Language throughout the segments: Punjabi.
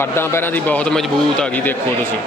ਹੱਡਾਂ ਪੈਰਾਂ ਦੀ ਬਹੁਤ ਮਜ਼ਬੂਤ ਆ ਗਈ ਦੇਖੋ ਤੁਸੀਂ।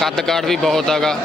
ਕੱਦ ਕਾਠ ਵੀ ਬਹੁਤ ਆਗਾ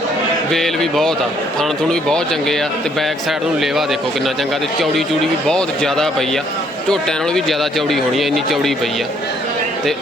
ਵੇਲ ਵੀ ਬਹੁਤ ਆ ਥਣ ਥੁਣ ਵੀ ਬਹੁਤ ਚੰਗੇ ਆ ਤੇ ਬੈਕ ਸਾਈਡ ਨੂੰ ਲੇਵਾ ਦੇਖੋ ਕਿੰਨਾ ਚੰਗਾ ਤੇ ਚੌੜੀ ਚੂੜੀ ਵੀ ਬਹੁਤ ਜ਼ਿਆਦਾ ਪਈ ਆ। ਝੋਟਿਆਂ ਨਾਲੋਂ ਵੀ ਜ਼ਿਆਦਾ ਚੌੜੀ ਹੋਣੀ ਆ ਇੰਨੀ ਚੌੜੀ ਪਈ ਆ। ਤੇ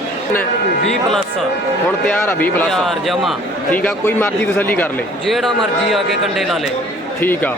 20 ਪਲੱਸ ਹੁਣ ਤਿਆਰ ਆ 20 ਯਾਰ ਪਲੱਸ ਜਮਾ। ਠੀਕ ਆ ਕੋਈ ਮਰਜ਼ੀ ਤਸੱਲੀ ਕਰ ਲੈ। ਜਿਹੜਾ ਮਰਜ਼ੀ ਆ ਕੇ ਕੰਡੇ ਲਾ ਲੇ। ਠੀਕ ਆ।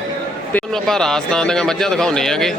ਤੇ ਤੁਹਾਨੂੰ ਆਪਾਂ ਰਾਜਸਥਾਨ ਦੀਆਂ ਮੱਝਾਂ ਦਿਖਾਉਨੇ ਆਂਗੇ।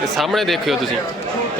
ਤੇ ਸਾਹਮਣੇ ਦੇਖਿਓ ਤੁਸੀਂ।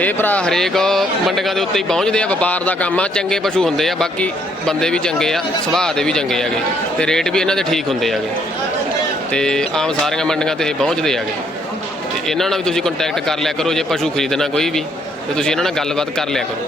ਇਹ ਭਰਾ ਹਰੇਕ ਮੰਡੀਆਂ ਦੇ ਉੱਤੇ ਹੀ ਪਹੁੰਚਦੇ ਆ, ਵਪਾਰ ਦਾ ਕੰਮ ਆ, ਚੰਗੇ ਪਸ਼ੂ ਹੁੰਦੇ ਆ, ਬਾਕੀ ਬੰਦੇ ਵੀ ਚੰਗੇ ਆ, ਸੁਭਾਅ ਦੇ ਵੀ ਚੰਗੇ ਹੈਗੇ ਤੇ ਰੇਟ ਵੀ ਇਹਨਾਂ ਦੇ ਠੀਕ ਹੁੰਦੇ ਹੈਗੇ ਤੇ ਆਮ ਸਾਰੀਆਂ ਮੰਡੀਆਂ ਤੇ ਇਹ ਪਹੁੰਚਦੇ ਹੈਗੇ ਤੇ ਇਹਨਾਂ ਨਾਲ ਵੀ ਤੁਸੀਂ ਕੰਟੈਕਟ ਕਰ ਲਿਆ ਕਰੋ, ਜੇ ਪਸ਼ੂ ਖਰੀਦਣਾ ਕੋਈ ਵੀ, ਤੇ ਤੁਸੀਂ ਇਹਨਾਂ ਨਾਲ ਗੱਲਬਾਤ ਕਰ ਲਿਆ ਕਰੋ।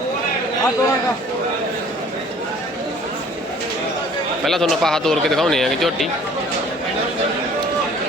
ਪਹਿਲਾਂ ਤੁਹਾਨੂੰ ਆਪਾਂ ਤੋਰ ਕੇ ਦਿਖਾਉਨੇ ਆਂਗੇ ਝੋਟੀ।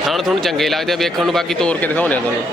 ਥਣ ਤੁਹਾਨੂੰ ਚੰਗੇ ਲੱਗਦੇ ਆ, ਵੇਖਣ ਨੂੰ ਬਾਕੀ ਤੋਰ ਕੇ ਦਿਖਾਉਨੇ ਆ ਤੁਹਾਨੂੰ।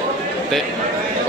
ਤੇ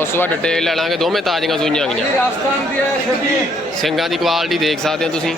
ਉਸ ਤੋਂ ਬਾਅਦ ਡਿਟੇਲ ਲੈ ਲਾਂਗੇ ਦੋਵੇਂ ਤਾਜ਼ੀਆਂ ਸੂਈਆਂ ਗਈਆਂ। ਰਾਜਸਥਾਨ ਦੀ ਹੈ ਸਿੰਗਾਂ ਦੀ ਕੁਆਲਿਟੀ ਦੇਖ ਸਕਦੇ ਹੋ ਤੁਸੀਂ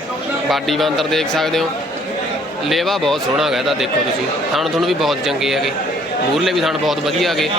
ਬਾਡੀ ਬਾਂਦਰ ਦੇਖ ਸਕਦੇ ਹੋ। ਲੇਵਾ ਬਹੁਤ ਸੋਹਣਾ ਹੈਗਾ ਇਹਦਾ ਦੇਖੋ ਤੁਸੀਂ। ਥਣ ਥੁਣ ਵੀ ਬਹੁਤ ਚੰਗੇ ਹੈਗੇ। ਮੂਰਲੇ ਵੀ ਥਣ ਬਹੁਤ ਵਧੀਆ ਹੈਗੇ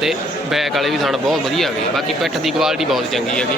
ਤੇ ਬੈਕ ਵਾਲੇ ਵੀ ਥਣ ਬਹੁਤ ਵਧੀਆ ਹੈਗੇ। ਬਾਕੀ ਪਿੱਠ ਦੀ ਕੁਆਲਿਟੀ ਬਹੁਤ ਚੰਗੀ ਹੈਗੀ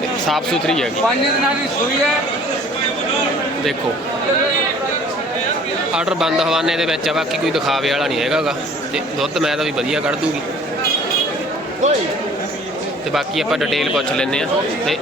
ਤੇ ਸਾਫ਼ ਸੁਥਰੀ ਹੈਗੀ। ਪੰਜ ਦਿਨਾਂ ਦੀ ਸੂਈ ਹੈ। ਦੇਖੋ। ਆਰਡਰ ਬੰਦ ਹਵਾਨੇ ਦੇ ਵਿੱਚ ਆ ਬਾਕੀ ਕੋਈ ਦਿਖਾਵੇ ਵਾਲਾ ਨਹੀਂ ਹੈਗਾਗਾ ਤੇ ਦੁੱਧ ਮੈਂ ਤਾਂ ਵੀ ਵਧੀਆ ਕੱਢ ਦੂਗੀ। ਤੇ ਬਾਕੀ ਆਪਾਂ ਡਿਟੇਲ ਪੁੱਛ ਲੈਂਦੇ ਆ ਤੇ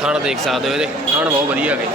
ਥਣ ਦੇਖ ਸਕਦੇ ਹੋ ਇਹਦੇ। ਥਣ ਬਹੁਤ ਵਧੀਆ ਹੈਗੇ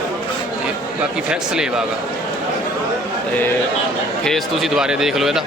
ਤੇ ਬਾਕੀ ਫੈਕਸ ਲੇਵਾ ਹੈਗਾ ਤੇ ਫੇਸ ਤੁਸੀਂ ਦੁਬਾਰੇ ਦੇਖ ਲਓ ਇਹਦਾ।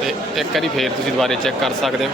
ਤੇ ਇੱਕ ਵਾਰੀ ਫੇਰ ਤੁਸੀਂ ਦੁਬਾਰੇ ਚੈੱਕ ਕਰ ਸਕਦੇ ਹੋ।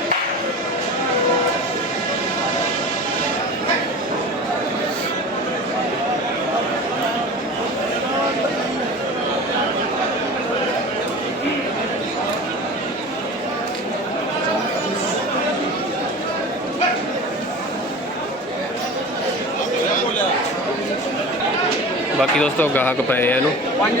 ਬਾਕੀ ਦੋਸਤੋ ਗਾਹਕ ਪਏ ਆ ਇਹਨੂੰ। ਪੰਜ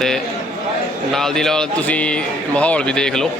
ਤੇ ਨਾਲ ਦੀ ਨਾਲ ਤੁਸੀਂ ਮਾਹੌਲ ਵੀ ਦੇਖ ਲਓ।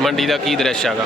ਮੰਡੀ ਦਾ ਕੀ ਦ੍ਰਿਸ਼ ਹੈਗਾ।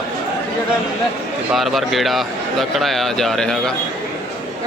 ਤੇ ਬਾਰ-ਬਾਰ ਗੇੜਾ ਦਾ ਕਢਾਇਆ ਜਾ ਰਿਹਾ ਹੈਗਾ।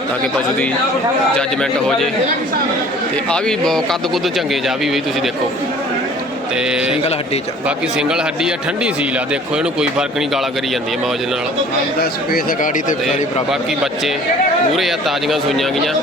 ਤਾਂ ਕਿ ਪਸ਼ੂ ਦੀ ਜੱਜਮੈਂਟ ਹੋ ਜੇ। ਤੇ ਆ ਵੀ ਬਹੁਤ ਕੱਦ ਕੁੱਦ ਚੰਗੇ ਜਾ ਵੀ ਵੀ ਤੁਸੀਂ ਦੇਖੋ। ਤੇ ਸਿੰਗਲ ਹੱਡੀ ਚ। ਬਾਕੀ ਸਿੰਗਲ ਹੱਡੀ ਆ ਠੰਡੀ ਸੀਲ ਆ। ਦੇਖੋ ਇਹਨੂੰ ਕੋਈ ਫ਼ਰਕ ਨਹੀਂ ਗਾਲਾ ਕਰੀ ਜਾਂਦੀ ਹੈ ਮੌਜ ਨਾਲ। ਆਂਦਾ ਸਪੇਸ ਗਾੜੀ ਤੇ ਤੇ ਸਾਰੀ ਬਰਾਬਰ। ਬਾਕੀ ਬੱਚੇ ਮੂਰੇ ਆ ਤਾਜ਼ੀਆਂ ਸੂਈਆਂ ਗਈਆਂ।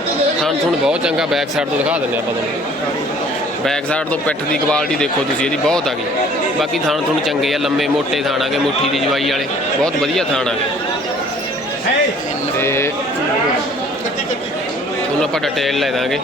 ਥਣ ਥੁਣ ਬਹੁਤ ਚੰਗਾ ਬੈਕ ਸਾਈਡ ਤੋਂ ਦਿਖਾ ਦਿੰਦੇ ਆਪਾਂ ਤੁਹਾਨੂੰ। ਬੈਕ ਸਾਈਡ ਤੋਂ ਪਿੱਠ ਦੀ ਕੁਆਲਿਟੀ ਦੇਖੋ ਤੁਸੀਂ ਇਹਦੀ ਬਹੁਤ ਆ ਗਈ। ਬਾਕੀ ਥਣ ਥੁਣ ਚੰਗੇ ਆ ਲੰਮੇ ਮੋਟੇ ਥਾਣ ਆਗੇ ਮੁੱਠੀ ਦੀ ਜਵਾਈ ਵਾਲੇ। ਬਹੁਤ ਵਧੀਆ ਥਾਣ ਆਗੇ ਤੇ ਤੁਹਾਨੂੰ ਆਪਾਂ ਡਿਟੇਲ ਲੈ ਦਾਂਗੇ।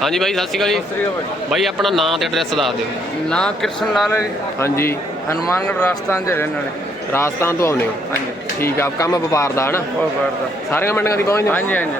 ਹਾਂਜੀ ਬਾਈ ਸਤਿ ਸ਼੍ਰੀ ਅਕਾਲ ਜੀ। ਬਾਈ। ਆਪਣਾ ਨਾਮ ਤੇ ਐਡਰੈਸ ਦੱਸ ਦਿਓ। ਨਾ ਕ੍ਰਿਸ਼ਨ ਲਾਲ ਹੈ ਜੀ। ਹਾਂਜੀ। ਹਨੂਮਾਨਗੜ੍ਹ ਰਾਜਸਥਾਨ ਦੇ ਰਹਿਣ ਵਾਲੇ। ਰਾਜਸਥਾਨ ਤੋਂ ਆਉਂਦੇ ਹੋ? ਹਾਂਜੀ। ਠੀਕ ਆ ਕੰਮ ਵਪਾਰ ਦਾ ਹਨਾ? ਬਹੁਤ ਬੜਦਾ ਸਾਰੀਆਂ ਮੰਡੀਆਂ ਦੀ ਪਹੁੰਚਦੇ? ਹਾਂਜੀ ਹਾਂਜੀ।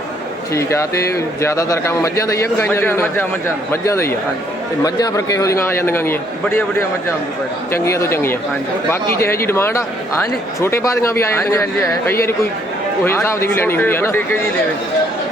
ਠੀਕ ਆ ਤੇ ਜ਼ਿਆਦਾਤਰ ਕੰਮ ਮੱਝਾਂ ਦਾ ਹੀ ਆ ਕਿ ਗਾਈਆਂ ਦਾ ਮੱਝਾਂ ਮੱਝਾਂ? ਮੱਝਾਂ ਦਾ ਹੀ ਆ। ਹਾਂਜੀ। ਤੇ ਮੱਝਾਂ ਫਿਰ ਕਿਹੋ ਜਿਹੀਆਂ ਆ ਜਾਂਦੀਆਂ ਗੀਆਂ? ਬੜੀਆ ਬੜੀਆ ਮੱਝਾਂ ਹੁੰਦੀ ਭਾਈ ਚੰਗੀਆਂ ਤੋਂ ਚੰਗੀਆਂ। ਹਾਂਜੀ। ਬਾਕੀ ਜਿਹੇ ਜੀ ਡਿਮਾਂਡ ਆ? ਹਾਂਜੀ। ਛੋਟੇ ਬਾਦੀਆਂ ਵੀ ਆ ਹਾਂਜੀ, ਹਾਂਜੀ, ਜਾਂਦੀਆਂ। ਕਈ ਵਾਰੀ ਕੋਈ ਉਹੀ ਹਿਸਾਬ ਦੀ ਵੀ ਲੈਣੀ ਹੁੰਦੀ ਆ ਨਾ।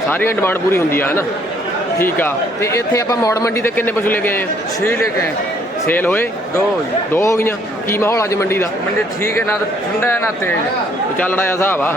ਸਾਰੀਆਂ ਡਿਮਾਂਡ ਪੂਰੀ ਹੁੰਦੀ ਆ ਹਨਾ? ਠੀਕ ਆ। ਤੇ ਇੱਥੇ ਆਪਾਂ ਮੌੜ ਮੰਡੀ ਤੇ ਕਿੰਨੇ ਪਸ਼ੂ ਲੈ ਕੇ ਆਏ ਆ? ਛੇ ਲੈ ਕੇ ਆਏ। ਸੇਲ ਹੋਏ? ਦੋ ਜੀ ਦੋ ਹੋ ਗਈਆਂ। ਕੀ ਮਾਹੌਲ ਅੱਜ ਮੰਡੀ ਦਾ? ਮੰਡੀ ਠੀਕ ਹੈ ਨਾ ਤਾਂ ਠੰਡਾ ਹੈ ਨਾ ਤੇਜ਼। ਹੈ। ਚੱਲੜਾ ਆ ਹਿਸਾਬ ਆ।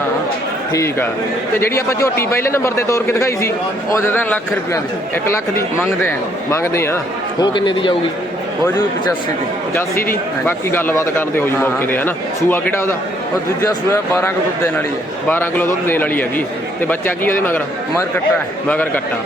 ਠੀਕ ਆ। ਤੇ ਜਿਹੜੀ ਆਪਾਂ ਝੋਟੀ ਪਹਿਲੇ ਨੰਬਰ ਤੇ ਤੋਰ ਕੇ ਦਿਖਾਈ ਸੀ? ਉਹ ਦੇ ਦੇਣ ਲੱਖ ਰੁਪਈਆ ਦੀ। 1 ਲੱਖ ਦੀ? ਮੰਗਦੇ ਆ। ਮੰਗਦੇ ਆ। ਉਹ ਕਿੰਨੇ ਦੀ ਜਾਊਗੀ? ਹੋ ਜੂ 85 ਦੀ। 85 ਦੀ? ਬਾਕੀ ਗੱਲਬਾਤ ਕਰਨ ਤੇ ਹੋ ਜੂ ਮੌਕੇ ਤੇ ਹਨਾ? ਸੂਆ ਕਿਹੜਾ ਉਹਦਾ? ਉਹ ਦੂਜਾ ਸੂਆ 12 ਕੁ ਦੁੱਧ ਦੇਣ ਵਾਲੀ ਹੈ। 12 ਕਿਲੋ ਦੁੱਧ ਦੇਣ ਵਾਲੀ ਹੈਗੀ। ਤੇ ਬੱਚਾ ਕੀ ਉਹਦੇ ਮਗਰ? ਮਰ ਕੱਟਾ ਹੈ। ਮਗਰ ਕੱਟਾ।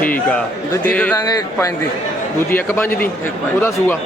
ਠੀਕ ਆ। ਦੂਜੀ ਤੇ ਦੇ ਦਾਂਗੇ ਇੱਕ ਪੰਜ ਦੀ। ਦੂਜੀ ਇੱਕ ਪੰਜ ਦੀ? ਇੱਕ ਪੰਜ। ਉਹਦਾ ਸੂਆ?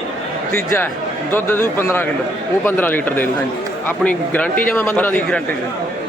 ਤੀਜਾ ਹੈ। ਦੁੱਧ ਦੇ ਦੂ 15 ਕਿਲੋ। ਉਹ 15 ਲੀਟਰ ਦੇ ਦੂ। ਹਾਂਜੀ। ਆਪਣੀ ਗਾਰੰਟੀ ਜਮਾ 15 ਪੱਕੀ ਦੀ। ਗਰੰਟੀ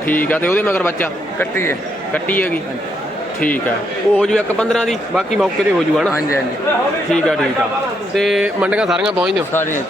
ਠੀਕ ਆ ਤੇ ਉਹਦੇ ਮਗਰ ਬੱਚਾ? ਕੱਟੀ ਹੈ। ਕੱਟੀ ਹੈਗੀ? ਠੀਕ ਆ। ਉਹ ਹੋ ਜੂ ਇੱਕ 15 ਦੀ ਬਾਕੀ ਮੌਕੇ ਤੇ ਹੋ ਜੂ ਹਨਾ ਹਾਂਜੀ ਹਾਂਜੀ। ਠੀਕ ਆ ਠੀਕ ਆ। ਤੇ ਮੰਡੀਆਂ ਸਾਰੀਆਂ ਪਹੁੰਚਦੇ ਹੋ ਸਾਰੀਆਂ।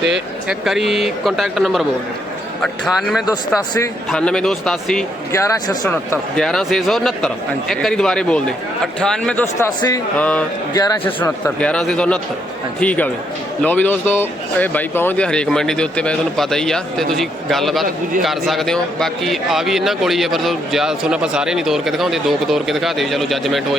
ਤੇ ਇੱਕ ਵਾਰੀ ਕੰਟੈਕਟ ਨੰਬਰ ਬੋਲ ਦਿਓ। 98287 98287 11669 11669 ਹਾਂਜੀ। ਇੱਕ ਵਾਰੀ ਦੁਬਾਰੇ ਬੋਲ ਦੇ। 98287 ਹਾਂ। 11669 11669 ਠੀਕ ਆ ਵੀ ਲੋ ਵੀ ਦੋਸਤੋ ਇਹ ਬਾਈ ਪਹੁੰਚਦੇ ਆ ਹਰੇਕ ਮੰਡੀ ਦੇ ਉੱਤੇ ਮੈਂ ਤੁਹਾਨੂੰ ਪਤਾ ਹੀ ਆ ਤੇ ਤੁਸੀਂ ਗੱਲਬਾਤ ਕਰ ਸਕਦੇ ਹੋ। ਬਾਕੀ ਆ ਵੀ ਇਹਨਾਂ ਕੋਲ ਹੀ ਆ ਪਰ ਜ਼ਿਆਦਾ ਤੁਹਾਨੂੰ ਆਪਾਂ ਸਾਰੇ ਨਹੀਂ ਤੋੜ ਕੇ ਦਿਖਾਉਂਦੇ। ਦੋ ਕੁ ਤੋੜ ਕੇ ਦਿਖਾਤੇ ਵੀ ਚਲੋ ਜੱਜਮੈਂਟ ਹੋ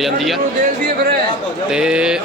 ਜਾਂਦੀ ਆ। ਦੇ ਤੇ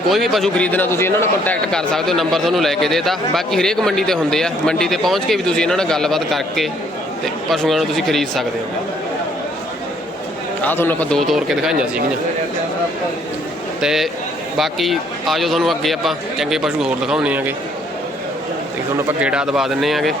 ਕੋਈ ਵੀ ਪਸ਼ੂ ਖਰੀਦਣਾ ਤੁਸੀਂ ਇਹਨਾਂ ਨਾਲ ਕੰਟੈਕਟ ਕਰ ਸਕਦੇ ਹੋ ਨੰਬਰ ਤੁਹਾਨੂੰ ਲੈ ਕੇ ਦੇਤਾ ਬਾਕੀ ਹਰੇਕ ਮੰਡੀ ਤੇ ਹੁੰਦੇ ਆ ਮੰਡੀ ਤੇ ਪਹੁੰਚ ਕੇ ਵੀ ਤੁਸੀਂ ਇਹਨਾਂ ਨਾਲ ਗੱਲਬਾਤ ਕਰਕੇ ਤੇ ਪਸ਼ੂਆਂ ਨੂੰ ਤੁਸੀਂ ਖਰੀਦ ਸਕਦੇ ਹੋ ਆਹ ਤੁਹਾਨੂੰ ਆਪਾਂ ਦੋ ਤੋਰ ਕੇ ਦਿਖਾਈਆਂ ਸੀਗੀਆਂ ਤੇ ਬਾਕੀ ਆਜੋ ਤੁਹਾਨੂੰ ਅੱਗੇ ਆਪਾਂ ਚੰਗੇ ਪਸ਼ੂ ਹੋਰ ਦਿਖਾਉਣੇ ਆਂਗੇ ਤੇ ਤੁਹਾਨੂੰ ਆਪਾਂ ਗੇੜਾ ਦਵਾ ਦਿੰਨੇ ਆਗੇ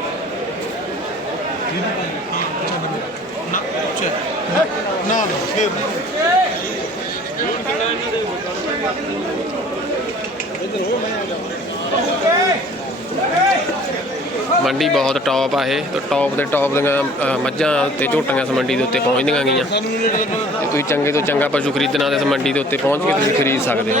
ਮੰਡੀ ਬਹੁਤ ਟੌਪ ਆ ਇਹ। ਤੇ ਟੌਪ ਦੇ ਟੌਪ ਦੀਆਂ ਮੱਝਾਂ ਤੇ ਝੋਟੀਆਂ ਇਸ ਮੰਡੀ ਦੇ ਉੱਤੇ ਪਹੁੰਚਦੀਆਂ ਗਈਆਂ। ਤੇ ਤੁਸੀਂ ਚੰਗੇ ਤੋਂ ਚੰਗਾ ਪਸ਼ੂ ਖਰੀਦਣਾ ਤੇ ਇਸ ਮੰਡੀ ਦੇ ਉੱਤੇ ਪਹੁੰਚ ਕੇ ਤੁਸੀਂ ਖਰੀਦ ਸਕਦੇ ਹੋ।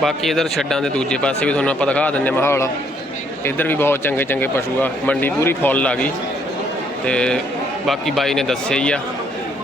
ਬਾਕੀ ਇਧਰ ਛੱਡਾਂ ਦੇ ਦੂਜੇ ਪਾਸੇ ਵੀ ਤੁਹਾਨੂੰ ਆਪਾਂ ਦਿਖਾ ਦਿੰਨੇ ਹਾਂ ਮਾਹੌਲ। ਇਧਰ ਵੀ ਬਹੁਤ ਚੰਗੇ ਚੰਗੇ ਪਸ਼ੂ ਆ। ਮੰਡੀ ਪੂਰੀ ਫੁੱਲ ਆ ਗਈ। ਤੇ ਬਾਕੀ ਬਾਈ ਨੇ ਦੱਸਿਆ ਹੀ ਆ।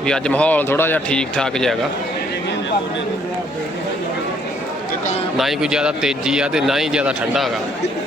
ਵੀ ਅੱਜ ਮਾਹੌਲ ਥੋੜਾ ਜਿਹਾ ਠੀਕ ਠਾਕ ਜਿਹਾ ਹੈਗਾ। ਨਾ ਹੀ ਕੋਈ ਜ਼ਿਆਦਾ ਤੇਜ਼ੀ ਆ ਤੇ ਨਾ ਹੀ ਜ਼ਿਆਦਾ ਠੰਡਾ ਹੈਗਾ।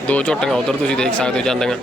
ਦੋ ਝੋਟੀਆਂ ਉਧਰ ਤੁਸੀਂ ਦੇਖ ਸਕਦੇ ਹੋ ਜਾਂਦੀਆਂ।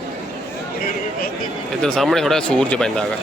ਇੱਧਰ ਸਾਹਮਣੇ ਥੋੜਾ ਸੂਰਜ ਪੈਂਦਾ ਹੈਗਾ।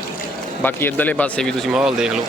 ਬਾਕੀ ਇੱਧਰਲੇ ਪਾਸੇ ਵੀ ਤੁਸੀਂ ਮਾਹੌਲ ਦੇਖ ਲਓ।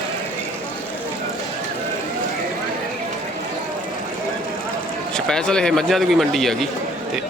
ਸਪੈਸ਼ਲ ਇਹ ਮੱਝਾਂ ਦੀ ਕੋਈ ਮੰਡੀ ਹੈਗੀ ਤੇ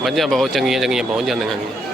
ਮੱਝਾਂ ਬਹੁਤ ਚੰਗੀਆਂ ਚੰਗੀਆਂ ਪਹੁੰਚ ਜਾਂਦੀਆਂ ਹੈਗੀਆਂ।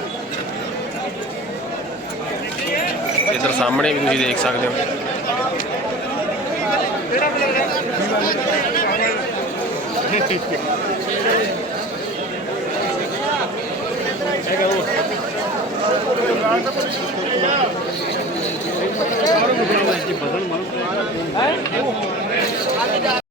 ਇੱਧਰ ਸਾਹਮਣੇ ਵੀ ਤੁਸੀਂ ਦੇਖ ਸਕਦੇ ਹੋ।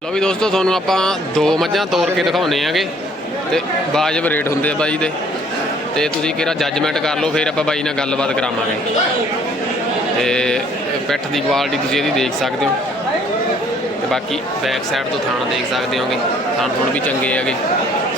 ਲੋ ਵੀ ਦੋਸਤੋ, ਤੁਹਾਨੂੰ ਆਪਾਂ ਦੋ ਮੱਝਾਂ ਤੋੜ ਕੇ ਦਿਖਾਉਨੇ ਆਗੇ ਤੇ ਵਾਜਬ ਰੇਟ ਹੁੰਦੇ ਆ ਬਾਈ ਦੇ। ਤੇ ਤੁਸੀਂ ਕਿਹੜਾ ਜੱਜਮੈਂਟ ਕਰ ਲਓ, ਫਿਰ ਆਪਾਂ ਬਾਈ ਨਾਲ ਗੱਲਬਾਤ ਕਰਾਵਾਂਗੇ। ਤੇ ਪੈਠ ਦੀ ਕੁਆਲਿਟੀ ਤੁਸੀਂ ਇਹਦੀ ਦੇਖ ਸਕਦੇ ਹੋ। ਤੇ ਬਾਕੀ ਬੈਕ ਸਾਈਡ ਤੋਂ ਥਾਣ ਦੇਖ ਸਕਦੇ ਹੋਗੇ। ਥਾਣ ਥੁਣ ਵੀ ਚੰਗੇ ਹੈਗੇ।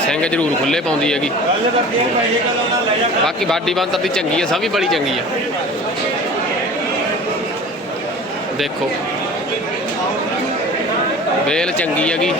ਸਿੰਘ ਜ਼ਰੂਰ ਖੁੱਲੇ ਪਾਉਂਦੀ ਹੈਗੀ। ਬਾਕੀ ਬਾਡੀ ਬੰਤ ਦੀ ਚੰਗੀ ਹੈ ਸਭ ਵੀ ਬੜੀ ਚੰਗੀ ਆ। ਦੇਖੋ। ਵੇਲ ਚੰਗੀ ਹੈਗੀ।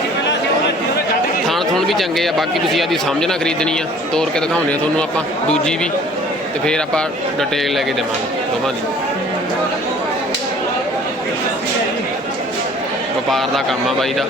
ਥਾਣ ਥੁਣ ਵੀ ਚੰਗੇ ਆ। ਬਾਕੀ ਤੁਸੀਂ ਆਦੀ ਸਮਝਣਾ ਖਰੀਦਣੀ ਆ। ਤੋਰ ਕੇ ਦਿਖਾਉਨੇ ਆ ਤੁਹਾਨੂੰ ਆਪਾਂ। ਦੂਜੀ ਵੀ। ਤੇ ਫਿਰ ਆਪਾਂ ਡਿਟੇਲ ਲੈ ਕੇ ਦੇਵਾਂਗੇ। ਦੋਵਾਂ ਦੀ। ਵਪਾਰ ਦਾ ਕੰਮ ਆ ਬਾਈ ਦਾ।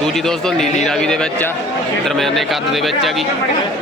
ਦੂਜੀ ਦੋਸਤੋ ਨੀਲੀ ਰਾਵੀ ਦੇ ਵਿੱਚ ਆ, ਦਰਮਿਆਨੇ ਕੱਦ ਦੇ ਵਿੱਚ ਆ ਹੈਗੀ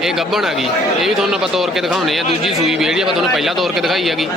ਇਹ ਗੱਭਣ ਆ ਹੈਗੀ ਇਹ ਵੀ ਤੁਹਾਨੂੰ ਆਪਾਂ ਤੋੜ ਕੇ ਦਿਖਾਉਨੇ ਆ। ਦੂਜੀ ਸੂਈ ਵੀ ਜਿਹੜੀ ਆਪਾਂ ਤੁਹਾਨੂੰ ਪਹਿਲਾਂ ਤੋੜ ਕੇ ਦਿਖਾਈ ਹੈਗੀ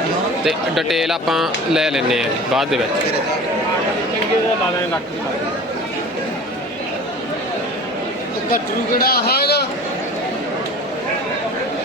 ਤੇ ਡਿਟੇਲ ਆਪਾਂ ਲੈ ਲੈਨੇ ਆ ਬਾਅਦ ਦੇ ਵਿੱਚ। ਘੱਟੂ ਕਿਹੜਾ ਹੈਗਾ?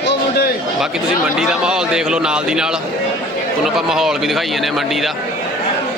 ਉਹ ਮੁੰਡੇ। ਬਾਕੀ ਤੁਸੀਂ ਮੰਡੀ ਦਾ ਮਾਹੌਲ ਦੇਖ ਲਓ ਨਾਲ ਦੀ ਨਾਲ। ਤੁਹਾਨੂੰ ਆਪਾਂ ਮਾਹੌਲ ਵੀ ਦਿਖਾਈ ਜਾਂਦੇ ਹਾਂ ਮੰਡੀ ਦਾ।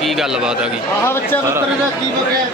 ਕੀ ਗੱਲਬਾਤ ਹੈਗੀ ਆਹ ਬੱਚਾ ਪੁੱਤਰ ਦਾ ਕੀ ਬੋਲ ਰਿਹਾ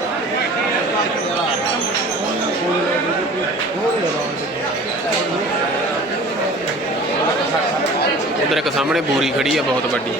ਉਧਰ ਇੱਕ ਸਾਹਮਣੇ ਬੂਰੀ ਖੜੀ ਆ ਬਹੁਤ ਵੱਡੀ।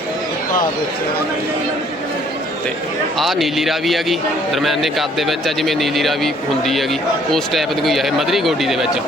ਤੇ ਆਹ ਨੀਲੀ ਰਾਵੀ ਹੈਗੀ, ਦਰਮਿਆਨੇ ਕੱਦ ਦੇ ਵਿੱਚ ਆ, ਜਿਵੇਂ ਨੀਲੀ ਰਾਵੀ ਹੁੰਦੀ ਹੈਗੀ, ਉਸ ਟਾਈਪ ਦੀ ਕੋਈ ਹੈ ਇਹ ਮਧਰੀ ਗੋਡੀ ਦੇ ਵਿੱਚ।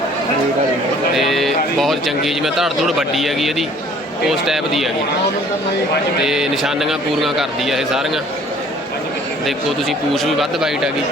ਤੇ ਬਹੁਤ ਚੰਗੀ ਜਿਵੇਂ ਧੜ ਧੁੜ ਵੱਡੀ ਹੈਗੀ ਇਹਦੀ, ਉਸ ਟਾਈਪ ਦੀ ਹੈਗੀ। ਤੇ ਨਿਸ਼ਾਨੀਆਂ ਪੂਰੀਆਂ ਕਰਦੀ ਆ ਇਹ ਸਾਰੀਆਂ। ਦੇਖੋ ਤੁਸੀਂ ਪੂਛ ਵੀ ਵੱਧ ਵਾਈਟ ਹੈਗੀ।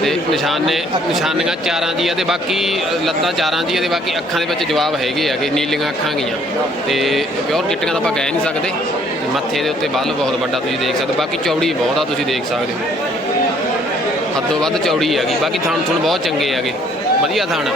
ਤੇ ਨਿਸ਼ਾਨੇ, ਨਿਸ਼ਾਨੀਆਂ ਚਾਰਾਂ ਦੀ ਆ ਤੇ ਬਾਕੀ ਲੱਤਾਂ ਚਾਰਾਂ ਦੀ ਆ ਤੇ ਬਾਕੀ ਅੱਖਾਂ ਦੇ ਵਿੱਚ ਜਵਾਬ ਹੈਗੇ ਹੈਗੇ ਨੀਲੀਆਂ ਅੱਖਾਂ ਗਈਆਂ। ਤੇ ਪਿਓਰ ਚਿੱਟੀਆਂ ਤਾਂ ਆਪਾਂ ਕਹਿ ਨਹੀਂ ਸਕਦੇ। ਮੱਥੇ ਦੇ ਉੱਤੇ ਬੱਲ ਬਹੁਤ ਵੱਡਾ ਤੁਸੀਂ ਦੇਖ ਸਕਦੇ ਹੋ। ਬਾਕੀ ਚੌੜੀ ਬਹੁਤ ਆ, ਤੁਸੀਂ ਦੇਖ ਸਕਦੇ ਹੋ। ਹੱਦੋਂ ਵੱਧ ਚੌੜੀ ਹੈਗੀ। ਬਾਕੀ ਥਣ ਥੁਣ ਬਹੁਤ ਚੰਗੇ ਹੈਗੇ। ਵਧੀਆ ਥਣ ਆ।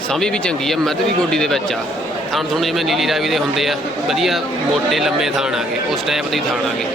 ਸਾਂਭੀ ਵੀ ਚੰਗੀ ਆ ਮਧਰੀ ਗੋਡੀ ਦੇ ਵਿੱਚ ਆ। ਥਾਣ ਥੁਣ ਜਿਵੇਂ ਨੀਲੀ ਰਾਵੀ ਦੇ ਹੁੰਦੇ ਆ, ਵਧੀਆ ਮੋਟੇ ਲੰਮੇ ਥਾਣ ਆ ਗਏ, ਉਸ ਟਾਈਪ ਦੀ ਥਾਣ ਆ ਗਏ।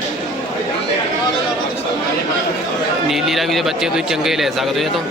ਨੀਲੀ ਰਾਵੀ ਦੇ ਬੱਚੇ ਤੁਸੀਂ ਚੰਗੇ ਲੈ ਸਕਦੇ ਹੋ ਇਹ ਤੋਂ।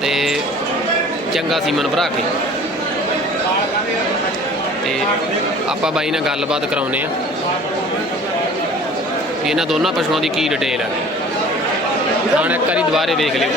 ਤੇ ਚੰਗਾ ਸੀਮਨ ਭਰਾ ਕੇ। ਤੇ ਆਪਾਂ ਬਾਈ ਨਾਲ ਗੱਲਬਾਤ ਕਰਾਉਨੇ ਆ ਵੀ ਇਹਨਾਂ ਦੋਨਾਂ ਪਸ਼ੂਆਂ ਦੀ ਕੀ ਡਿਟੇਲ ਹੈ ਥਾਣ ਇੱਕ ਵਾਰੀ ਦੁਬਾਰੇ ਵੇਖ ਲਿਓ।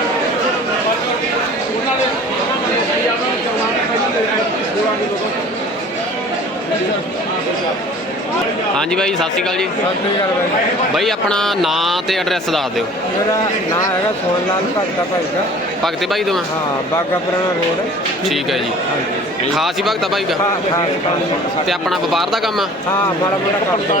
ਹਾਂਜੀ ਬਾਈ ਸਤਿ ਸ਼੍ਰੀ ਅਕਾਲ ਜੀ। ਸਤਿ ਸ਼੍ਰੀ ਅਕਾਲ ਬਾਈ। ਬਾਈ ਆਪਣਾ ਨਾਂ ਤੇ ਐਡਰੈਸ ਦੱਸ ਦਿਓ। ਮੇਰਾ ਨਾਮ ਹੈਗਾ ਸੋਨ ਲਾਲ ਭਗਤਾ ਭਾਈ ਦਾ। ਭਗਤੇ ਬਾਈ ਤੋਂ ਆ? ਹਾਂ ਬਾਗਾ ਪੁਰਾਣਾ ਰੋਡ। ਠੀਕ ਹੈ ਜੀ। ਖਾਸ ਹੀ ਭਗਤਾ ਬਾਈ ਦਾ? ਹਾਂ ਹਾਂ ਤੇ ਆਪਣਾ ਵਪਾਰ ਦਾ ਕੰਮ ਆ? ਹਾਂ ਮਾੜਾ ਮੋਟਾ ਕਰਦਾ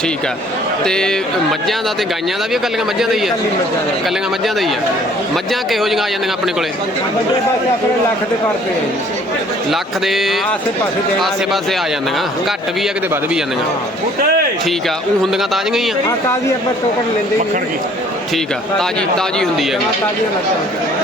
ਠੀਕ ਆ। ਤੇ ਮੱਝਾਂ ਦਾ ਤੇ ਗਾਈਆਂ ਦਾ ਵੀ ਕੱਲੀਆਂ ਮੱਝਾਂ ਦਾ ਹੀ ਆ? ਕੱਲੀਆਂ ਮੱਝਾਂ ਦਾ ਹੀ ਆ। ਮੱਝਾਂ ਕਿਹੋ ਜਿਹੀਆਂ ਆ ਜਾਂਦੀਆਂ ਆਪਣੇ ਕੋਲੇ? ਵੱਡੇ ਪਾਸੇ ਆਪਣੇ ਲੱਖ ਦੇ ਕਰਦੇ। ਲੱਖ ਦੇ ਆਸੇ ਪਾਸੇ ਦੇ ਆਸੇ ਪਾਸੇ ਆ ਜਾਂਦੀਆਂ। ਘੱਟ ਵੀ ਆ ਕਿਤੇ ਵੱਧ ਵੀ ਜਾਂਦੀਆਂ। ਠੀਕ ਆ। ਉਹ ਹੁੰਦੀਆਂ ਤਾਜ਼ੀਆਂ ਹੀ ਆ? ਹਾਂ ਤਾਜ਼ੀ ਆਪਾਂ ਟੋਕਨ ਲੈਂਦੇ ਹੀ ਠੀਕ ਆ। ਤਾਜੀ ਤਾਜੀ ਹੁੰਦੀ ਹਾਂ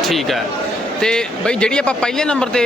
ਠੀਕ ਹੈ ਤੇ ਬਈ ਜਿਹੜੀ ਆਪਾਂ ਪਹਿਲੇ ਨੰਬਰ ਤੇ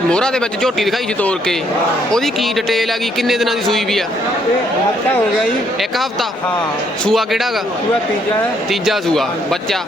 ਮੋਹਰਾ ਦੇ ਵਿੱਚ ਝੋਟੀ ਦਿਖਾਈ ਸੀ ਤੋੜ ਕੇ ਉਹਦੀ ਕੀ ਡਿਟੇਲ ਹੈਗੀ ਕਿੰਨੇ ਦਿਨਾਂ ਦੀ ਸੂਈ ਵੀ ਆ? ਹਫਤਾ ਹੋ ਗਿਆ ਜੀ। ਇੱਕ ਹਫਤਾ? ਹਾਂ। ਸੂਆ ਕਿਹੜਾ ਹੈਗਾ? ਪੂਰਾ ਤੀਜਾ ਹੈ। ਤੀਜਾ ਸੂਆ ਬੱਚਾ?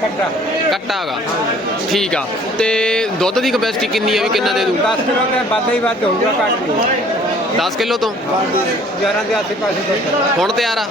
ਕੱਟਾ। ਕੱਟਾ ਹੈਗਾ। ਠੀਕ ਆ। ਤੇ ਦੁੱਧ ਦੀ ਕਪੈਸਿਟੀ ਕਿੰਨੀ ਹੈ ਵੀ ਕਿੰਨਾ ਦੇ ਦੂ 10 ਕਿਲੋ ਤੇ ਵੱਧ ਹੀ ਵੱਧ ਹੋਊਗਾ ਘੱਟ ਨਹੀਂ 10 ਕਿਲੋ ਤੋਂ? 11 ਦੇ ਆਸੇ ਪਾਸੇ ਹੁਣ ਤਿਆਰ ਆ?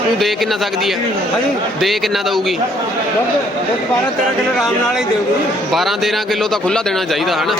ਉਹ ਦੇ ਕਿੰਨਾ ਸਕਦੀ ਹੈ ਹਾਂਜੀ। ਦੇ ਕਿੰਨਾ ਦਊਗੀ? ਦੁੱਧ ਦੁੱਧ 12 13 ਕਿਲੋ ਆਰਾਮ ਨਾਲ ਹੀ ਦੇਊਗੀ। 12 13 ਕਿਲੋ ਤਾਂ ਖੁੱਲਾ ਦੇਣਾ ਚਾਹੀਦਾ ਹਨਾ।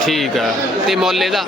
ਠੀਕ ਆ। ਤੇ ਮੁੱਲ ਇਹਦਾ?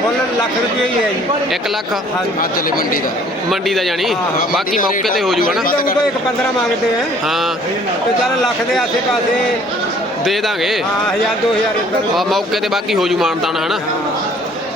ਮੁੱਲ ਲੱਖ ਰੁਪਏ ਹੀ ਹੈ ਜੀ। 1 ਲੱਖ? ਅੱਜ ਲੈ ਮੰਡੀ ਦਾ। ਮੰਡੀ ਦਾ ਜਾਣੀ? ਬਾਕੀ ਮੌਕੇ ਤੇ ਹੋ ਜਾਊਗਾ ਨਾ? ਤਾਂ ਇੱਕ 15 ਮੰਗਦੇ ਆ। ਹਾਂ। ਤੇ ਚੱਲ ਲੱਖ ਦੇ ਆਸੇ ਪਾਸੇ ਦੇ ਦਾਂਗੇ। ਹਾਂ 1000 2000 ਇੱਧਰ ਆ ਮੌਕੇ ਤੇ ਬਾਕੀ ਹੋ ਜੂ ਮਾਨਤਾਨ ਹਨਾ?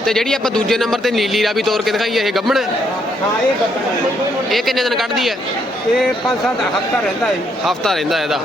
ਤੇ ਜਿਹੜੀ ਆਪਾਂ ਦੂਜੇ ਨੰਬਰ ਤੇ ਨੀਲੀ ਰਾਵੀ ਤੋਰ ਕੇ ਦਿਖਾਈ ਇਹ ਗੱਬਣ ਹੈ? ਹਾਂ ਇਹ ਬੱਕਰਾ ਇਹ ਕਿੰਨੇ ਦਿਨ ਕੱਢਦੀ ਹੈ? ਇਹ 5-7 ਹਫ਼ਤਾ ਰਹਿੰਦਾ ਹੈ ਹਫਤਾ ਰਹਿੰਦਾ ਇਹਦਾ।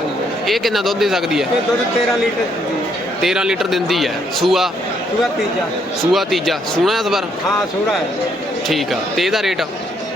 ਇਹ ਕਿੰਨਾ ਦੁੱਧ ਦੇ ਸਕਦੀ ਹੈ? ਇਹ ਦੁੱਧ 13 ਲੀਟਰ ਦਿੰਦੀ 13 ਲੀਟਰ ਦਿੰਦੀ ਹੈ। ਸੂਆ? ਸੂਆ ਤੀਜਾ। ਸੂਆ ਤੀਜਾ। ਸੂਣਾ ਇਸ ਵਾਰ? ਹਾਂ ਸੂੜਾ ਹੈ। ਠੀਕ ਆ। ਤੇ ਇਹਦਾ ਰੇਟ?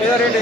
ਇਹਦਾ ਰੇਟ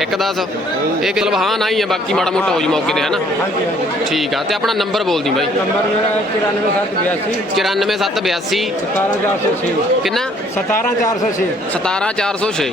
ਇੱਕ ਦਾ 1.10 ਇਹ ਕਿ ਹਾਂ ਨਾ ਹੀ ਹੈ ਬਾਕੀ ਮਾੜਾ ਮੋਟਾ ਹੋ ਜੂ ਮੌਕੇ ਤੇ ਹਾਂਜੀ ਹਾਂਜੀ। ਠੀਕ ਆ ਤੇ ਆਪਣਾ ਨੰਬਰ ਬੋਲ ਦੀ ਬਾਈ। ਨੰਬਰ ਮੇਰਾ 94782 94782 17406 ਕਿੰਨਾ? 17406 17406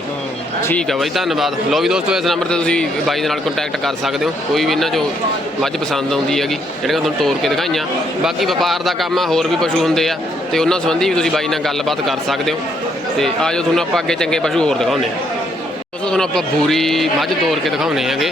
ਠੀਕ ਆ ਬਾਈ ਧੰਨਵਾਦ। ਲੋ ਵੀ ਦੋਸਤੋ ਇਸ ਨੰਬਰ ਤੇ ਤੁਸੀਂ ਬਾਈ ਦੇ ਨਾਲ ਕੰਟੈਕਟ ਕਰ ਸਕਦੇ ਹੋ। ਕੋਈ ਵੀ ਇਹਨਾਂ ਚੋਂ ਮੱਝ ਪਸੰਦ ਆਉਂਦੀ ਹੈਗੀ ਜਿਹੜੀਆਂ ਤੁਹਾਨੂੰ ਤੋਰ ਕੇ ਦਿਖਾਈਆਂ। ਬਾਕੀ ਵਪਾਰ ਦਾ ਕੰਮ ਆ ਹੋਰ ਵੀ ਪਸ਼ੂ ਹੁੰਦੇ ਆ ਤੇ ਉਹਨਾਂ ਸੰਬੰਧੀ ਵੀ ਤੁਸੀਂ ਬਾਈ ਨਾਲ ਗੱਲਬਾਤ ਕਰ ਸਕਦੇ ਹੋ। ਤੇ ਆਜੋ ਤੁਹਾਨੂੰ ਆਪਾਂ ਅੱਗੇ ਚੰਗੇ ਪਸ਼ੂ ਹੋਰ ਦਿਖਾਉਂਦੇ ਆ ਦੋਸਤੋ ਤੁਹਾਨੂੰ ਆਪਾਂ ਬੂਰੀ ਮੱਝ ਤੋਰ ਕੇ ਦਿਖਾਉਂਦੇ ਹੈਗੇ।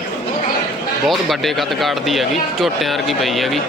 ਬਹੁਤ ਵੱਡੇ ਕੱਦ ਕਾਟਦੀ ਹੈਗੀ, ਝੋਟਿਆਂ ਵਰਗੀ ਪਈ ਹੈਗੀ।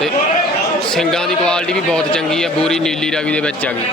ਤੇ ਸਿੰਗਾਂ ਦੀ ਕੁਆਲਿਟੀ ਵੀ ਬਹੁਤ ਚੰਗੀ ਆ ਬੂਰੀ ਨੀਲੀ ਰਾਵੀ ਦੇ ਵਿੱਚ ਹੈਗੀ।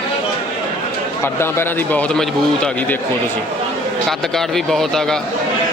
ਹੱਡਾਂ ਪੈਰਾਂ ਦੀ ਬਹੁਤ ਮਜ਼ਬੂਤ ਆ ਗਈ ਦੇਖੋ ਤੁਸੀਂ। ਕੱਦ ਕਾਠ ਵੀ ਬਹੁਤ ਹੈਗਾ,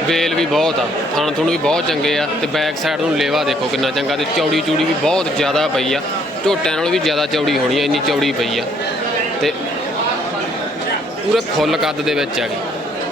ਵੇਲ ਵੀ ਬਹੁਤ ਆ, ਥਣ ਥੁਣ ਵੀ ਬਹੁਤ ਚੰਗੇ ਆ ਤੇ ਬੈਕ ਸਾਈਡ ਨੂੰ ਲੇਵਾ ਦੇਖੋ ਕਿੰਨਾ ਚੰਗਾ ਤੇ ਚੌੜੀ ਚੂੜੀ ਵੀ ਬਹੁਤ ਜ਼ਿਆਦਾ ਪਈ ਆ। ਝੋਟਿਆਂ ਨਾਲੋਂ ਵੀ ਜ਼ਿਆਦਾ ਚੌੜੀ ਹੋਣੀ ਆ, ਇੰਨੀ ਚੌੜੀ ਪਈ ਆ। ਤੇ ਪੂਰੇ ਫੁੱਲ ਕੱਦ ਦੇ ਵਿੱਚ ਆ ਗਈ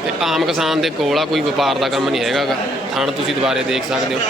ਤੇ ਆਮ ਕਿਸਾਨ ਦੇ ਕੋਲ ਆ, ਕੋਈ ਵਪਾਰ ਦਾ ਕੰਮ ਨਹੀਂ ਹੈਗਾਗਾ। ਥਣ ਤੁਸੀਂ ਦੁਬਾਰੇ ਦੇਖ ਸਕਦੇ ਹੋ।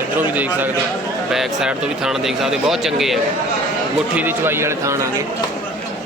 ਇੱਧਰੋਂ ਵੀ ਦੇਖ ਸਕਦੇ ਹੋ। ਬੈਕ ਸਾਈਡ ਤੋਂ ਵੀ ਥਣ ਦੇਖ ਸਕਦੇ ਹੋ। ਬਹੁਤ ਚੰਗੇ ਆ ਮੁੱਠੀ ਦੀ ਚਵਾਈ ਵਾਲੇ ਥਣ ਆ ਗਏ।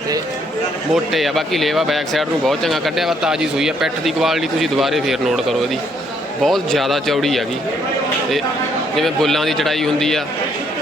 ਤੇ ਮੋਟੇ ਆ। ਬਾਕੀ ਲੇਵਾ ਬੈਕ ਸਾਈਡ ਨੂੰ ਬਹੁਤ ਚੰਗਾ ਕੱਢਿਆ ਵਾ, ਤਾਜੀ ਸੂਈ ਆ। ਪਿੱਠ ਦੀ ਕੁਆਲਿਟੀ ਤੁਸੀਂ ਦੁਬਾਰੇ ਫੇਰ ਨੋਟ ਕਰੋ ਇਹਦੀ। ਬਹੁਤ ਜ਼ਿਆਦਾ ਚੌੜੀ ਹੈਗੀ। ਤੇ ਜਿਵੇਂ ਬੁੱਲਾਂ ਦੀ ਚੜਾਈ ਹੁੰਦੀ ਆ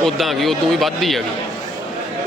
ਉਦਾਂ ਕੀ ਉਦੋਂ ਵੀ ਵੱਧਦੀ ਹੈਗੀ।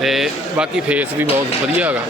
ਤੇ ਬਾਕੀ ਫੇਸ ਵੀ ਬਹੁਤ ਵਧੀਆ ਹੈਗਾ।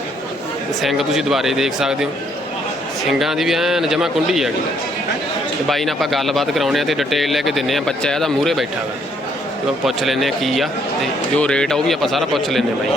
ਤੇ ਸਿੰਘ ਤੁਸੀਂ ਦੁਬਾਰੇ ਦੇਖ ਸਕਦੇ ਹੋ। ਸਿੰਘਾਂ ਦੀ ਵੀ ਐਨ ਜਮਾ ਕੁੰਡੀ ਹੈਗੀ। ਤੇ ਬਾਈ ਨਾਲ ਆਪਾਂ ਗੱਲਬਾਤ ਕਰਾਉਣੇ ਆ ਤੇ ਡਿਟੇਲ ਲੈ ਕੇ ਦਿੰਨੇ ਆ ਬੱਚਾ ਇਹਦਾ ਮੂਹਰੇ ਬੈਠਾ ਵਾ। ਆਪਾਂ ਪੁੱਛ ਲੈਨੇ ਆ ਕੀ ਆ ਤੇ ਜੋ ਰੇਟ ਆ ਉਹ ਵੀ ਆਪਾਂ ਸਾਰਾ ਪੁੱਛ ਲੈਨੇ ਬਾਈ।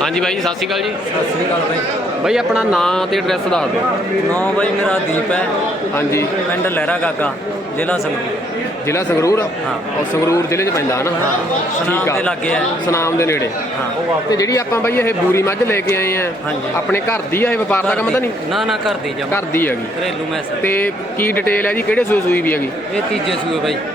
ਹਾਂਜੀ ਬਾਈ ਜੀ, ਸਤਿ ਸ਼੍ਰੀ ਅਕਾਲ ਜੀ। ਸਤਿ ਸ੍ਰੀ ਅਕਾਲ ਬਾਈ। ਬਾਈ ਆਪਣਾ ਨਾਂ ਤੇ ਐਡਰੈਸ ਦੱਸ ਦਿਓ। ਨੌ ਬਾਈ ਮੇਰਾ ਦੀਪ ਹੈ। ਹਾਂਜੀ। ਪਿੰਡ ਲਹਿਰਾ ਗਾਗਾ ਜ਼ਿਲ੍ਹਾ ਸੰਗਰੂਰ। ਜ਼ਿਲ੍ਹਾ ਸੰਗਰੂਰ? ਹਾਂ। ਉਹ ਸੰਗਰੂਰ ਜ਼ਿਲ੍ਹੇ 'ਚ ਪੈਂਦਾ ਹਨਾ ਹਾਂ। ਸਨਾਮ ਦੇ ਲਾਗੇ ਹੈ। ਸਨਾਮ ਦੇ ਨੇੜੇ। ਹਾਂ। ਤੇ ਜਿਹੜੀ ਆਪਾਂ ਬਾਈ ਇਹ ਬੂਰੀ ਮੱਝ ਲੈ ਕੇ ਆਏ ਆ। ਆਪਣੇ ਘਰ ਦੀ ਆ ਇਹ ਵਪਾਰ ਦਾ ਕੰਮ ਤਾਂ ਨਹੀਂ? ਨਾ ਨਾ ਘਰ ਦੀ ਜਮਾ। ਘਰ ਦੀ ਹੈਗੀ। ਘਰੇਲੂ ਮੈਸ। ਤੇ ਕੀ ਡਿਟੇਲ ਹੈ ਜੀ? ਕਿਹੜੇ ਸੂਏ ਸੂਈ ਵੀ ਹੈਗੀ? ਇਹ ਤੀਜੇ ਸੂਏ ਬਾਈ।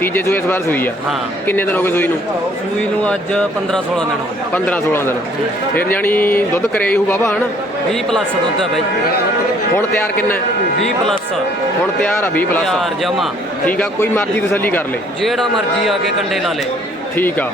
ਤੀਜੇ ਸੂਏ ਇਸ ਵਾਰ ਸੂਈ ਆ। ਹਾਂ। ਕਿੰਨੇ ਦਿਨ ਹੋ ਗਏ ਸੂਈ ਨੂੰ? ਸੂਈ ਨੂੰ ਅੱਜ 15 16 ਦਿਨ ਹੋ ਗਏ। 15 16 ਦਿਨ। ਫਿਰ ਜਾਣੀ ਦੁੱਧ ਕਰੇ ਹੂ ਬਾਬਾ ਹਨਾ? 20 ਪਲੱਸ ਦੁੱਧ ਹੈ ਬਾਈ। ਹੁਣ ਤਿਆਰ ਕਿੰਨਾ ਹੈ? 20 ਪਲੱਸ ਹੁਣ ਤਿਆਰ ਆ 20 ਯਾਰ ਪਲੱਸ ਜਮਾ। ਠੀਕ ਆ ਕੋਈ ਮਰਜ਼ੀ ਤਸੱਲੀ ਕਰ ਲੇ। ਜਿਹੜਾ ਮਰਜ਼ੀ ਆ ਕੇ ਕੰਡੇ ਲਾ ਲੇ। ਠੀਕ ਆ।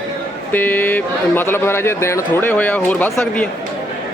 ਤੇ ਮਤਲਬ ਫਿਰ ਅਜੇ ਦਿਨ ਥੋੜੇ ਹੋਇਆ ਹੋਰ ਵੱਧ ਸਕਦੀ ਆ?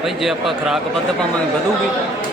ਬਾਈ ਜੇ ਆਪਾਂ ਖਰਾਕ ਵੱਧ ਪਾਵਾਂਗੇ ਵਧੂਗੀ।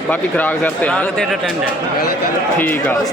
ਬਾਕੀ ਖਰਾਕ ਸਿਰ ਤੇ ਆ। ਖਰਾਕ ਤੇ ਡਿਪੈਂਡ ਹੈ। ਠੀਕ ਆ।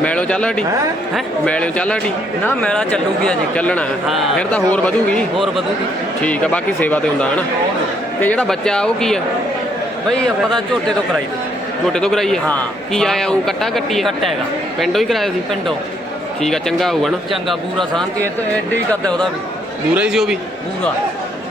ਮੈਲੋ ਚੱਲ ਹਟੀ ਹੈ? ਮੈਲੋ ਚੱਲ ਹਟੀ ਨਾ ਮੇਲਾ ਚੱਲੂਗੀ ਅਜੇ। ਚੱਲਣਾ ਹੈ। ਹਾਂ। ਫਿਰ ਤਾਂ ਹੋਰ ਵਧੂਗੀ। ਹੋਰ ਵਧੂਗੀ। ਠੀਕ ਆ ਬਾਕੀ ਸੇਵਾ ਤੇ ਹੁੰਦਾ ਹਨਾ? ਤੇ ਜਿਹੜਾ ਬੱਚਾ ਉਹ ਕੀ ਆ? ਬਈ ਆਪਾਂ ਤਾਂ ਝੋਟੇ ਤੋਂ ਕਰਾਈ ਦੀ। ਛੋਟੇ ਤੋਂ ਕਰਾਈ ਆ? ਹਾਂ। ਕੀ ਆਇਆ ਉਹ ਕੱਟਾ ਕੱਟੀ ਆ? ਕੱਟ ਹੈਗਾ। ਪਿੰਡੋਂ ਹੀ ਕਰਾਇਆ ਸੀ? ਪਿੰਡੋਂ। ਠੀਕ ਆ ਚੰਗਾ ਹੋਊਗਾ ਨਾ? ਚੰਗਾ ਪੂਰਾ ਸ਼ਾਂਤੀ ਇਹ ਐਡੀ ਕਰਦਾ ਉਹਦਾ ਵੀ। ਦੂਰਾ ਹੀ ਸੀ ਉਹ ਵੀ? ਪੂਰਾ।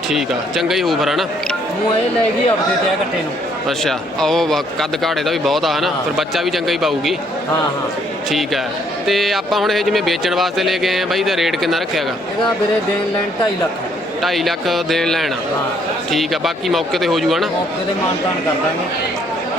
ਠੀਕ ਆ ਚੰਗਾ ਹੀ ਹੋਊ ਫਿਰ ਹਨਾ? ਮੂੰਹ ਇਹ ਲੈ ਗਈ ਆਪਦੇ ਤੇ ਆ ਕੱਟੇ ਨੂੰ। ਅੱਛਾ ਉਹ ਵਾ- ਕੱਦ ਕਾੜੇ ਦਾ ਵੀ ਬਹੁਤ ਆ ਹਨਾ? ਫਿਰ ਬੱਚਾ ਵੀ ਚੰਗਾ ਹੀ ਪਾਊਗੀ। ਹਾਂ ਹਾਂ। ਠੀਕ ਹੈ ਤੇ ਆਪਾਂ ਹੁਣ ਇਹ ਜਿਵੇਂ ਵੇਚਣ ਵਾਸਤੇ ਲੈ ਕੇ ਆਏ ਆ ਬਾਈ ਦਾ ਰੇਟ ਕਿੰਨਾ ਰੱਖਿਆਗਾ ਇਹਦਾ ਵੀਰੇ ਦੇਣ ਲੈਣ 2.5 ਲੱਖ। ਹੈ। 2.5 ਲੱਖ ਦੇਣ ਲੈਣਾ। ਹਾਂ। ਠੀਕ ਆ ਬਾਕੀ ਮੌਕੇ ਤੇ ਹੋ ਜੂਗਾ ਨਾ? ਮੌਕੇ ਤੇ ਮਾਨਤਾਨ ਕਰ ਦਾਂਗੇ।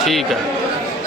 ਠੀਕ ਹੈ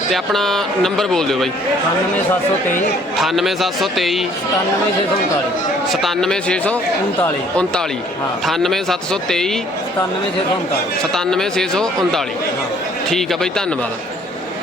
ਤੇ ਆਪਣਾ ਨੰਬਰ ਬੋਲ ਦਿਓ ਬਾਈ। 98723 98723 97639 97639 39 ਹਾਂ। 98723 97639 97639 ਹਾਂ। ਠੀਕ ਆ ਬਾਈ ਧੰਨਵਾਦ।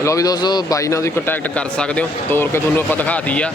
ਲਓ ਵੀ ਦੋਸਤੋ ਬਾਈ ਨਾਲ ਤੁਸੀਂ ਕੰਟੈਕਟ ਕਰ ਸਕਦੇ ਹੋ। ਤੋਰ ਕੇ ਤੁਹਾਨੂੰ ਆਪਾਂ ਦਿਖਾਤੀ ਆ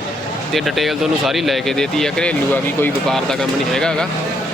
ਤੇ ਡਿਟੇਲ ਤੁਹਾਨੂੰ ਸਾਰੀ ਲੈ ਕੇ ਦੇਤੀ ਆ। ਘਰੇਲੂ ਆ ਵੀ ਕੋਈ ਵਪਾਰ ਦਾ ਕੰਮ ਨਹੀਂ ਹੈਗਾਗਾ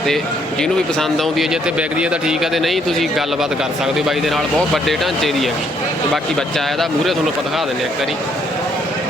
ਤੇ ਜਿਹਨੂੰ ਵੀ ਪਸੰਦ ਆਉਂਦੀ ਹੈ, ਜੇ ਇੱਥੇ ਵਿਕਦੀ ਹੈ ਤਾਂ ਠੀਕ ਆ, ਤੇ ਨਹੀਂ ਤੁਸੀਂ ਗੱਲਬਾਤ ਕਰ ਸਕਦੇ ਹੋ ਬਾਈ ਦੇ ਨਾਲ, ਬਹੁਤ ਵੱਡੇ ਢਾਂਚੇ ਦੀ ਹੈ। ਤੇ ਬਾਕੀ ਬੱਚਾ ਆਇਆ ਦਾ, ਮੂਹਰੇ ਤੁਹਾਨੂੰ ਆਪਾਂ ਦਿਖਾ ਦਿੰਦੇ ਹਾਂ ਇੱਕ ਵਾਰੀ।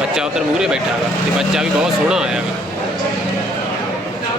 ਬੱਚਾ ਉੱਧਰ ਮੂਹਰੇ ਬੈਠਾ ਹੈਗਾ ਤੇ ਬੱਚਾ ਵੀ ਬਹੁਤ ਸੋਹਣਾ ਆਇਆ ਹੈਗਾ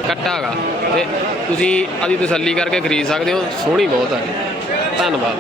ਕੱਟਾ ਹੈਗਾ ਤੇ ਤੁਸੀਂ ਆਦੀ ਤਸੱਲੀ ਕਰਕੇ ਖਰੀਦ ਸਕਦੇ ਹੋ, ਸੋਹਣੀ ਬਹੁਤ ਹੈ ਧੰਨਵਾਦ।